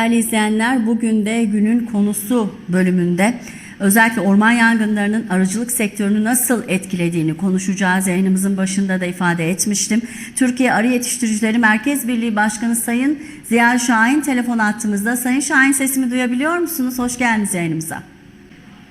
Değerli izleyenler bugün de günün konusu bölümünde özellikle orman yangınlarının arıcılık sektörünü nasıl etkilediğini konuşacağız. Yayınımızın başında da ifade etmiştim. Türkiye Arı Yetiştiricileri Merkez Birliği Başkanı Sayın Ziya Şahin telefon attığımızda. Sayın Şahin sesimi duyabiliyor musunuz? Hoş geldiniz yayınımıza.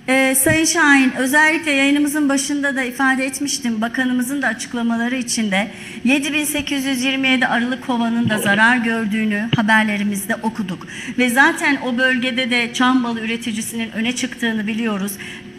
Ee, Sayın Şahin, özellikle yayınımızın başında da ifade etmiştim. Bakanımızın da açıklamaları içinde 7827 arılı kovanın da zarar gördüğünü haberlerimizde okuduk. Ve zaten o bölgede de çam balı üreticisinin öne çıktığını biliyoruz.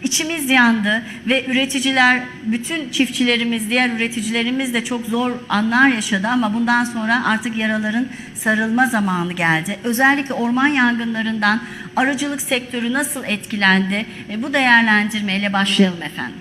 İçimiz yandı ve üreticiler, bütün çiftçilerimiz, diğer üreticilerimiz de çok zor anlar yaşadı ama bundan sonra artık yaraların sarılma zamanı geldi. Özellikle orman yangınlarından arıcılık sektörü nasıl etkilendi? E, bu değerlendirmeyle başlayalım efendim.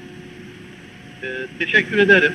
Ee, teşekkür ederim.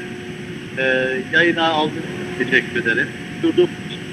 Ee, yayına aldığınız için teşekkür ederim. Durduğum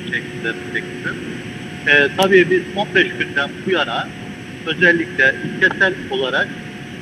teşekkür ederim. Teşekkür ederim. Ee, tabii biz 15 günden bu yana özellikle ülkesel olarak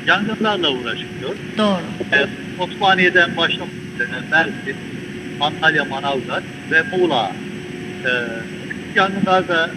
yangınlarla uğraşıyoruz. Doğru. Ee, Osmaniye'den başlamak üzere Mersin, Antalya, Manavgat ve Muğla e, yangınlarda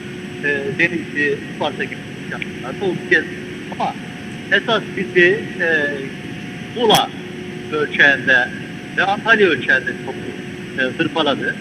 e, Denizli, Isparta gibi yangınlarda oldu kez. Ama esas bizi e, Muğla ölçeğinde ve Antalya ölçeğinde çok e, hırpaladı.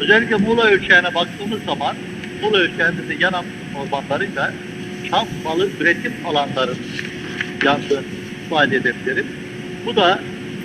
Özellikle Muğla ölçeğine baktığımız zaman Muğla ölçeğinde de yanan ormanlarıyla çam malı üretim alanlarının yandığını ifade edebilirim. Bu da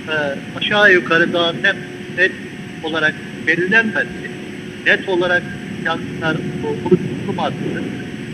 e, aşağı yukarı daha net, net olarak belirlenmedi. Net olarak yangınlar kurtulmadı.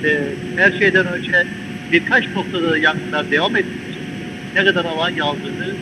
E, her şeyden önce birkaç noktada da yangınlar devam için ne kadar alan yandığını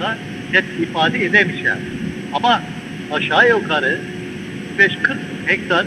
da net ifade edemeyeceğim. Ama aşağı yukarı 5-40 hektar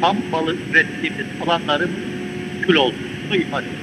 çam balı ürettiğimiz alanların kül olduğunu ifade.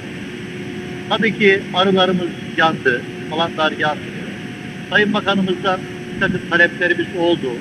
Tabii ki arılarımız yandı, alanlar yandı. Sayın Bakanımızdan bir takım taleplerimiz oldu.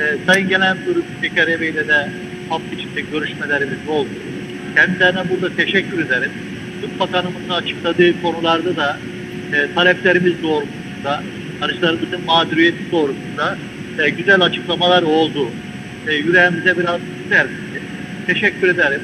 Ee, Sayın Genel Müdür Şeker Evi'yle de hafta içinde görüşmelerimiz oldu. Kendilerine burada teşekkür ederim. Tıp Bakanımızın açıkladığı konularda da e, taleplerimiz doğrultusunda, arıcılarımızın mağduriyeti doğrultusunda e, güzel açıklamalar oldu. E, yüreğimize biraz serdi. Teşekkür ederim.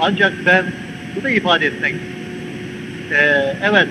Ancak ben bunu ifade etmek istiyorum. Ee, evet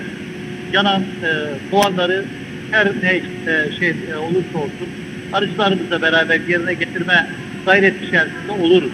yanan e, puanları her ne e, şey e, olursa olsun arıcılarımızla beraber yerine getirme gayreti içerisinde oluruz.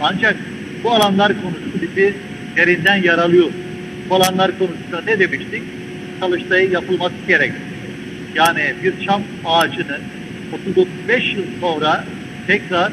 Ancak bu alanlar konusu bizi derinden yaralıyor. Bu alanlar konusunda ne demiştik? Çalıştayı yapılması gerek. Yani bir çam ağacını 35 yıl sonra tekrar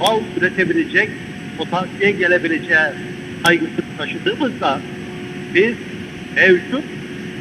bal üretebilecek, potansiyel gelebileceği kaygısını taşıdığımızda biz mevcut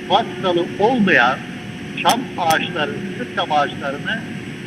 vasıtalı olmayan çam ağaçları, sık çam ağaçlarını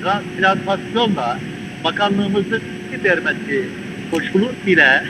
transplantasyonla bakanlığımızın vermesi koşulu ile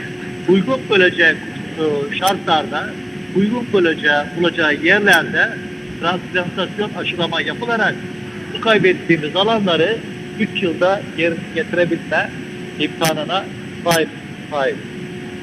uygun böleceği e, şartlarda uygun böleceği, bulacağı yerlerde transplantasyon aşılama yapılarak bu kaybettiğimiz alanları 3 yılda geri getirebilme imkanına sahip. sahip.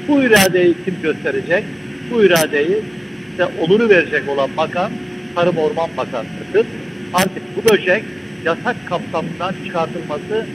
Bu iradeyi kim gösterecek? Bu iradeyi işte oluru verecek olan bakan Tarım Orman Bakanlığı'dır. Artık bu böcek yasak kapsamından çıkartılması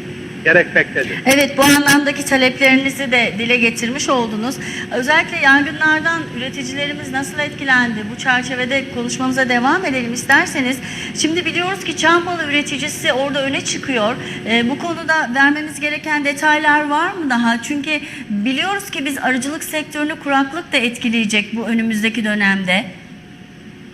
gerekmektedir. Evet bu anlamdaki taleplerinizi de dile getirmiş oldunuz. Özellikle yangınlardan üreticilerimiz nasıl etkilendi? Bu çerçevede konuşmamıza devam edelim isterseniz. Şimdi biliyoruz ki çam balı üreticisi orada öne çıkıyor. Ee, bu konuda vermemiz gereken detaylar var mı daha? Çünkü biliyoruz ki biz arıcılık sektörünü kuraklık da etkileyecek bu önümüzdeki dönemde.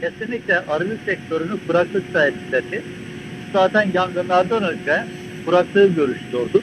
Kesinlikle arıcılık sektörünü kuraklık da etkiledi. Zaten yangınlardan önce kuraklığı görüşüyorduk.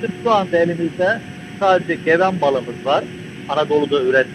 Sırf şu anda elimizde sadece geven balımız var. Anadolu'da üret.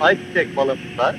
Ayçiçek balımız var.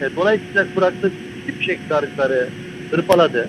E, dolayısıyla kuraklık bir şekilde arıcıları hırpaladı.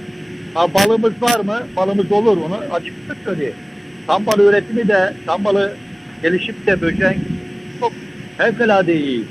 Ha, balımız var mı? Balımız olur onu açıklık söyleyeyim. Tam balı üretimi de, tam balı gelişip de böcek çok fevkalade iyi.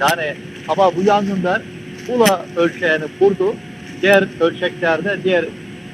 Yani ama bu yangınlar Ula ölçeğini vurdu. Diğer ölçeklerde, diğer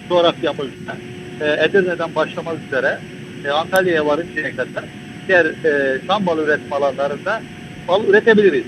coğrafyamızda e, Edirne'den başlamak üzere e, Antalya'ya varıncaya kadar diğer e, çam balı üretim alanlarında bal üretebiliriz.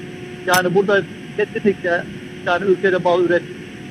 Yani burada kesinlikle yani ülkede bal üret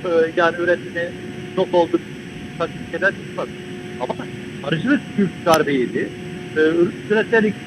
e, yani üretimi çok oldu ülkeden çıkmaz. Ama arıcılık büyük darbeydi. E,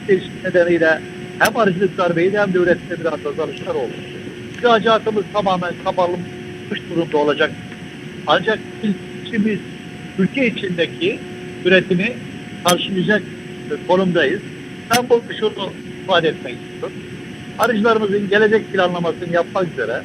değişikliği nedeniyle hem arıcılık darbeydi hem de üretimde biraz azalışlar oldu. İhracatımız tamamen kapalmış durumda olacak. Ancak biz şimdi ülke içindeki üretimi karşılayacak konumdayız. Ben bu şunu ifade etmek istiyorum. Arıcılarımızın gelecek planlamasını yapmak üzere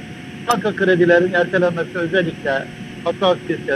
banka kredilerin ertelenmesi özellikle hassasiyetle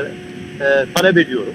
e, talep ediyorum.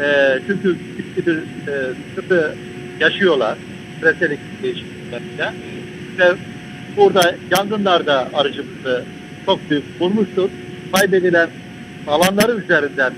E, çünkü ciddi bir e, sıkıntı yaşıyorlar küresel iklim değişikliklerinde. Ve burada yangınlarda arıcımızı çok büyük vurmuştur. Kaybedilen alanları üzerinden.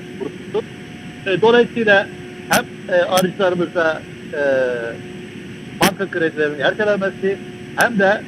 E, dolayısıyla hem e, arıcılarımıza e, banka kredilerinin ertelenmesi hem de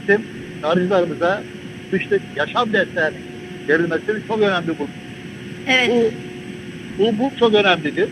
bizim arıcılarımıza kışlık yaşam desteğinin verilmesi çok önemli bu. Evet. Bu, bu, bu çok önemlidir.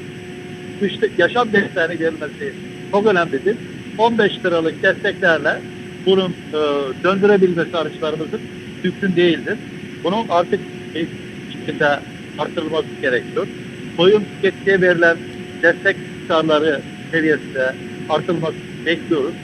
Kışlık yaşam desteğinin verilmesi çok önemlidir. 15 liralık desteklerle bunun e, döndürebilmesi arıcılarımızın mümkün değildir. Bunun artık bir şekilde artırılması gerekiyor. Koyun tüketiciye verilen destek miktarları seviyesinde artırılması bekliyoruz.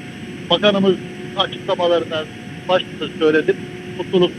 Bakanımız açıklamalarından başta söyledi. Mutluluk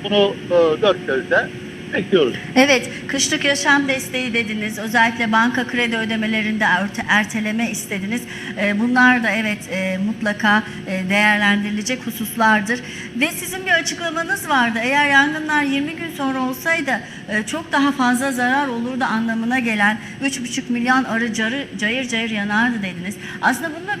bunu e, dört gözle bekliyoruz. Evet, kışlık yaşam desteği dediniz. Özellikle banka kredi ödemelerinde erte- erteleme istediniz. Ee, Bunlar da evet e, mutlaka e, değerlendirilecek hususlardır. Ve sizin bir açıklamanız vardı. Eğer yangınlar 20 gün sonra olsaydı e, çok daha fazla zarar olurdu anlamına gelen 3,5 milyon arı carı, cayır cayır yanardı dediniz. Aslında bunu da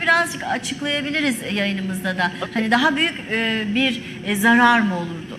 birazcık açıklayabiliriz yayınımızda da. Hani daha büyük e, bir e, zarar mı olurdu?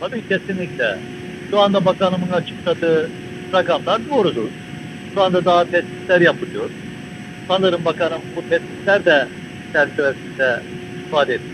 Tabii kesinlikle. Şu anda bakanımın açıkladığı rakamlar doğrudur. Şu anda daha tespitler yapılıyor. Sanırım bakanım bu tespitler de çerçevesinde ifade etti.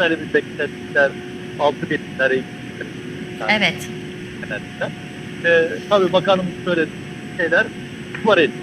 Elimizdeki tespitler 6 binleri Evet. genellikle. Ee, tabii bakanım söylediği şeyler var edildi.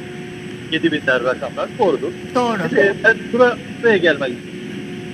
7 binler rakamlar doğrudur. Doğru. Ee, ben şura, şuraya gelmek istiyorum.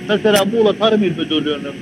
Mesela Muğla Tarım İl Müdürlüğü'nün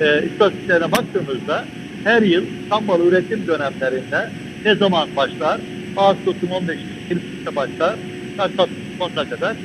e, istatistiklerine baktığımızda her yıl tam mal üretim dönemlerinde ne zaman başlar? Ağustos'un 15 20'sinde başlar. Kasım sonuna kadar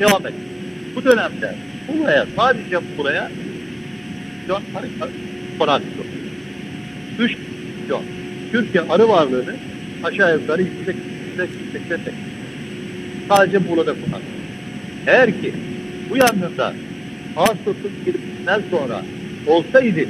devam eder. Bu dönemde Muğla'ya sadece Muğla'ya milyon arı konaklıyor. 3 milyon. Türkiye arı varlığını aşağı yukarı yüzde yüzde Sadece Muğla'da konaklıyor. Eğer ki bu yangında Ağustos'un 20'sinden sonra olsaydı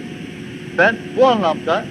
ben bu anlamda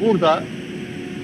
burada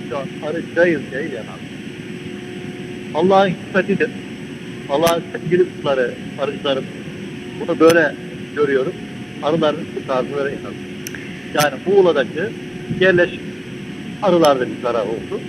şu an arı cayır cayır yanar. Allah'ın hikmetidir. Allah'ın sevgili kulları, arıcılarım bunu böyle görüyorum. Arıların kurtardığı inanır. Yani Muğla'daki yerleşik arılarda bir zarar oldu.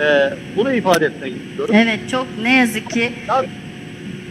Ee, bunu ifade etmek istiyorum. Evet çok ne yazık ki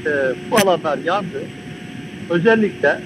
e, bu alanlar yandı. Özellikle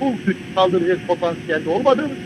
bu güç kaldıracak potansiyelde olmadığımız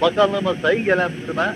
bakanlığıma sayı gelen sürüme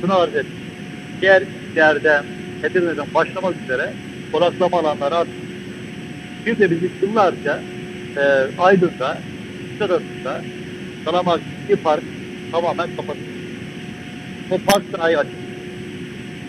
şunu arz ettim. Diğer yerden Edirne'den başlamak üzere konaklama alanları artık. Bir de bizim yıllarca e, Aydın'da, Kuşadası'nda Kalamak bir park tamamen kapatıldı. O park sanayi açıldı.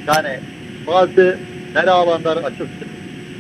Yani bazı mera alanları açıldı.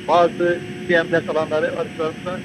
Bazı CM'de alanları açıldı.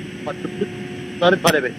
Bunları talep ettik.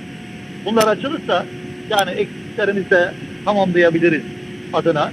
Bunlar açılırsa yani eksiklerimizi de tamamlayabiliriz adına.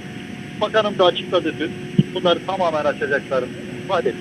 Bakanım da açıkladı dün. Bunları tamamen açacaklarını ifade etti.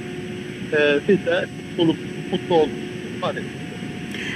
Ee, de mutluluk, mutlu olduk ifade.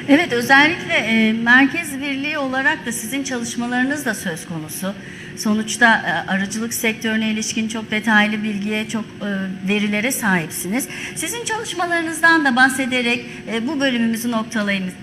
Evet özellikle e, merkez birliği olarak da sizin çalışmalarınız da söz konusu. Sonuçta e, arıcılık sektörüne ilişkin çok detaylı bilgiye, çok e, verilere sahipsiniz. Sizin çalışmalarınızdan da bahsederek e, bu bölümümüzü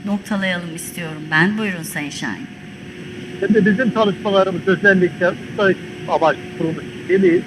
noktalayalım istiyorum ben. Buyurun Sayın Şahin. Şimdi bizim çalışmalarımız özellikle ıslah amaçlı kurulmuş değiliz.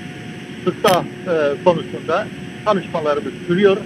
Islah e, konusunda çalışmalarımız sürüyor.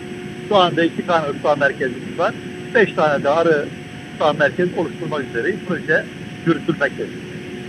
Şu anda iki tane ıslah merkezimiz var. Beş tane de arı ıslah merkezi oluşturmak üzere proje yürütülmektedir.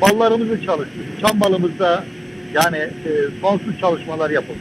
Ballarımızı çalıştık. Çam balımızda yani e, sonsuz çalışmalar yapıldı.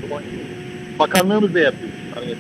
Bakanlığımız da yapıyor. Yani,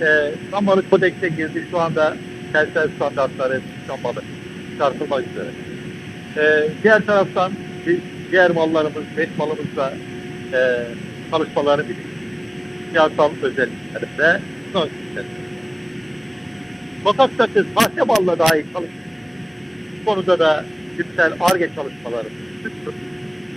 e, çam balı kodekse girdi. Şu anda telsel standartları çam balı çıkartılmak üzere. Ee, diğer taraftan di- diğer mallarımız, beş malımızda e, çalışmaları bir siyasal özelliklerinde sonuçlanıyor. Sokaktaki sahte malla dahi çalıştık. bu konuda da güzel ARGE çalışmaları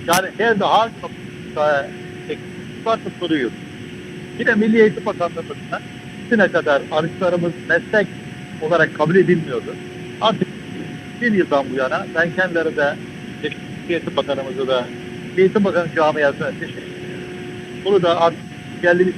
yani her daha çok e, ekip duruyor. Yine Milli Eğitim Bakanlığı'nda bugüne kadar arıcılarımız meslek olarak kabul edilmiyordu. Artık bir yıldan bu yana ben kendileri de Eğitim Bakanımızı da Eğitim Bakanı camiasına teşekkür ediyorum. Bunu da artık geldiğimiz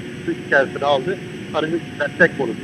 içerisine aldı. Arıcılık meslek konusu.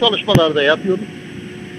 Çalışmalarda yapıyoruz.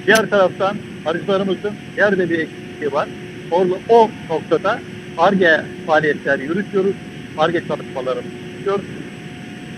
Diğer taraftan arıcılarımızın yerde bir eksikliği var. Orada o noktada ARGE faaliyetler yürütüyoruz. ARGE çalışmalarımızı yürütüyoruz.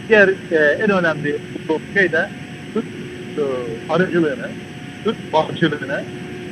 Diğer e, en önemli şey de Türk e, arıcılığını, Türk bahçılığını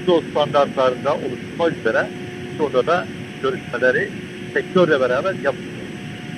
ISO standartlarında oluşturmak üzere burada da görüşmeleri sektörle beraber yapıyoruz.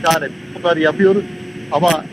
Yani bunları yapıyoruz ama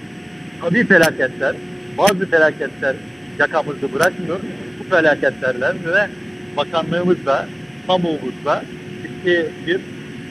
tabii felaketler, bazı felaketler yakamızı bırakmıyor. Bu felaketlerle ve bakanlığımızla, kamuoyumuzla ciddi bir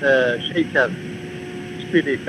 e, şey içerisinde, işbirliği.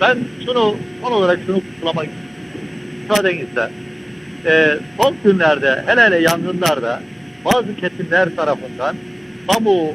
Ben şunu, son olarak şunu kutlamak müsaadenizle e, son günlerde, hele hele yangınlarda bazı kesimler tarafından kamu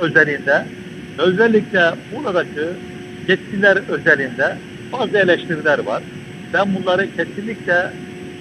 özelinde özellikle buradaki yetkililer özelinde bazı eleştiriler var. Ben bunları kesinlikle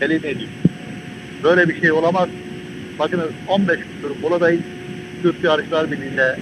eline ediyorum. Böyle bir şey olamaz. Bakınız 15 gündür buradayız. Türkiye Arıcılar Birliği'nde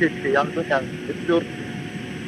keşke yangın yangın yapıyor.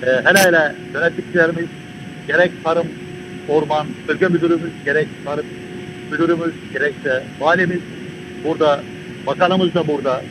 Ee, hele hele yöneticilerimiz gerek tarım, orman, bölge müdürümüz, gerek tarım müdürümüz, gerekse valimiz burada, bakanımız da burada,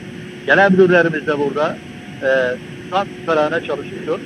genel müdürlerimiz de burada. Ee, tam kararına çalışıyor.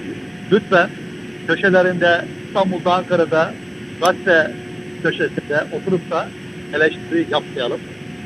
Lütfen köşelerinde İstanbul'da, Ankara'da, gazete köşesinde oturup da eleştiri yapmayalım.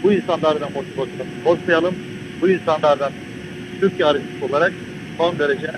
Bu insanlardan motivasyonu bozmayalım. Bu insanlardan Türkiye arıcısı olarak son derece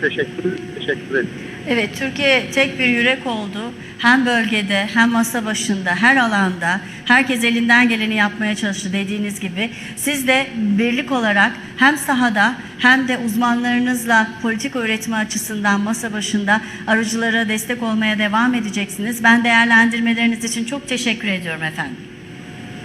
teşekkür, teşekkür ederim. Evet, Türkiye tek bir yürek oldu. Hem bölgede hem masa başında her alanda herkes elinden geleni yapmaya çalıştı dediğiniz gibi. Siz de birlik olarak hem sahada hem de uzmanlarınızla politik öğretme açısından masa başında arıcılara destek olmaya devam edeceksiniz. Ben değerlendirmeleriniz için çok teşekkür ediyorum efendim.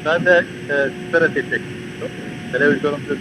Ben de e, sizlere teşekkür ediyorum. Televizyonumda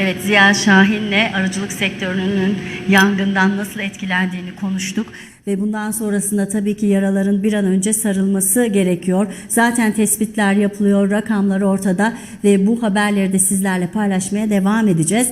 Evet Ziya Şahin'le arıcılık sektörünün yangından nasıl etkilendiğini konuştuk ve bundan sonrasında tabii ki yaraların bir an önce sarılması gerekiyor. Zaten tespitler yapılıyor, rakamlar ortada ve bu haberleri de sizlerle paylaşmaya devam edeceğiz.